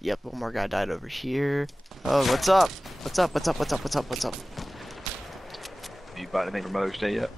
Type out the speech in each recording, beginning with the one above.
Yep, one more guy died over here. Oh, what's up? What's up? What's up? What's up? What's up? What's up? You bought anything for Mother's Day yet?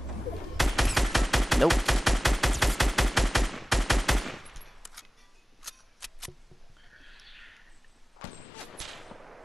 Nope.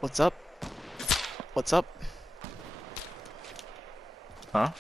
What's up? What's up? Huh?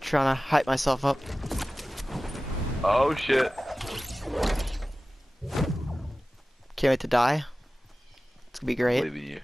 Trying to hype myself up. Oh shit. Can't wait to die. It's gonna be great. believe in you.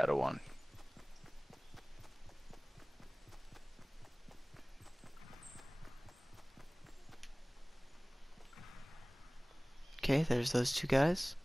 Out of one. Okay, there's those two guys.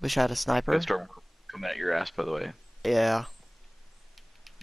Wish I had a sniper. Red storm coming at your ass, by the way. Yeah.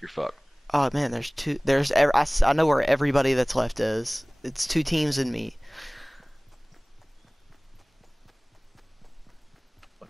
You're fucked. Oh man, there's two. There's. I, I know where everybody that's left is. It's two teams and me.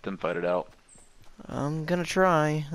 Them fight it out. I'm gonna try.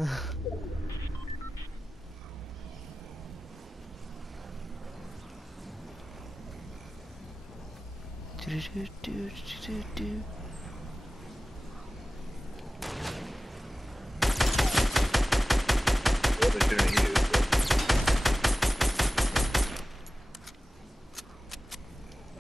Doing to you?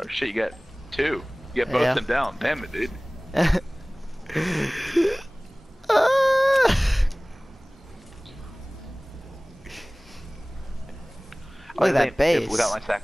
Oh shit, you got two. You got both Yeah. them down. Damn it, dude. Look at that think if base. Without my sac,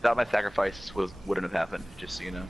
without my sacrifice, this was, wouldn't have happened. Just so you know.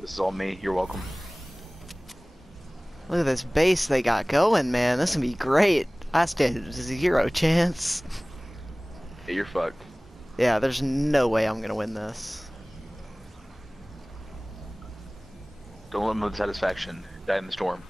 This is all me. You're welcome. Look at this base they got going, man. This gonna be great. I stand zero chance. Yeah, you're fucked. Yeah, there's no way I'm gonna win this. Don't let them with satisfaction. Die in the storm.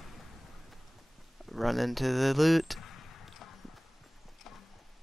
Run into the loot.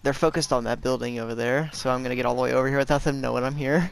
They're focused on that building over there, so I'm gonna get all the way over here without them knowing I'm here.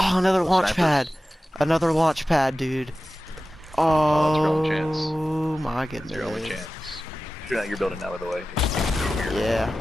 Oh, another launch pad. Another launch pad, dude. Oh, that's Oh, my goodness. your only oh chance. You're not your building now, by the way. Yeah.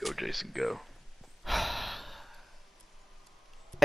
Go, Jason, go.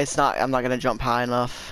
It's not, I'm not gonna jump high enough.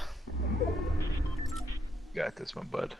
Got this one, bud.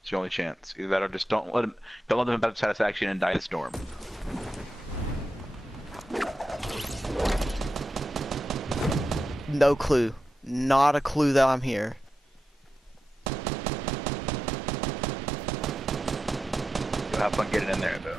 It's your only chance. Either that or just don't let him. Don't let them have satisfaction and die in the storm. No clue. Not a clue that I'm here. You'll have fun getting in there, though.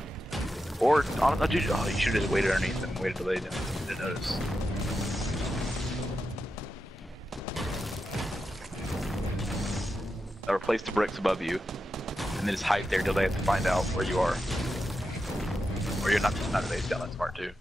Or, oh, you should have just waited underneath them. Waited till they didn't notice. Now replace the bricks above you, and then just hide there till they have to find out where you are. Or you're not just not base down. That's smart too.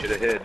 Should have hid.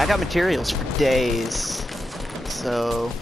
I got materials for days. So,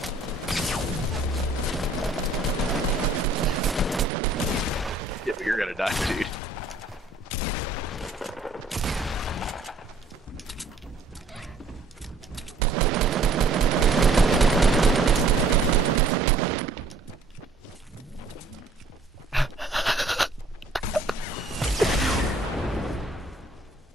Yeah, but you're gonna die, dude.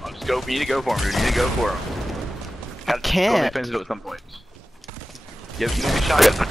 Oh, just go. You need to go for him. You need to go for him. Gotta Go can't. defensive at some point. Yep, you need a shotgun.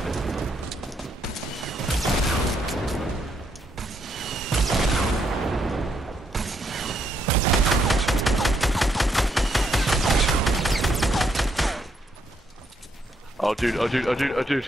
Oh, dude, oh, dude, oh, dude, oh, dude.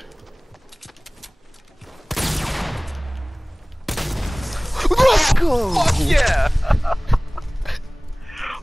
let's go! Fuck yeah!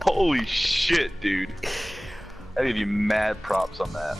Holy shit, dude. I give you mad props on that.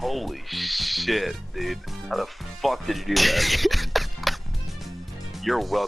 Holy shit, dude. How the fuck did you do that? You're welcome.